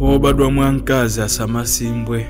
wobadwa mwamkazi asamasimbwe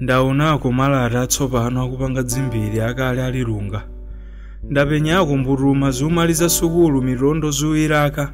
ndaona malata atsopano akupanga dzimbiri akale alilunga. ndapenyako mbutuma ziwumali sukulu mitondo ziwiraka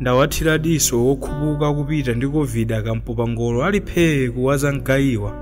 ndawathira diso wokhupuka kupita ndi covid akampupa ngolo ali phee kuwaza mkayiwa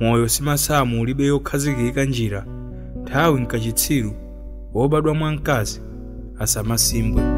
moyo simasamu ulibe yokhazikika njira. Nthawi mkachitsiru wobadwa mwamkazi asamasimbwe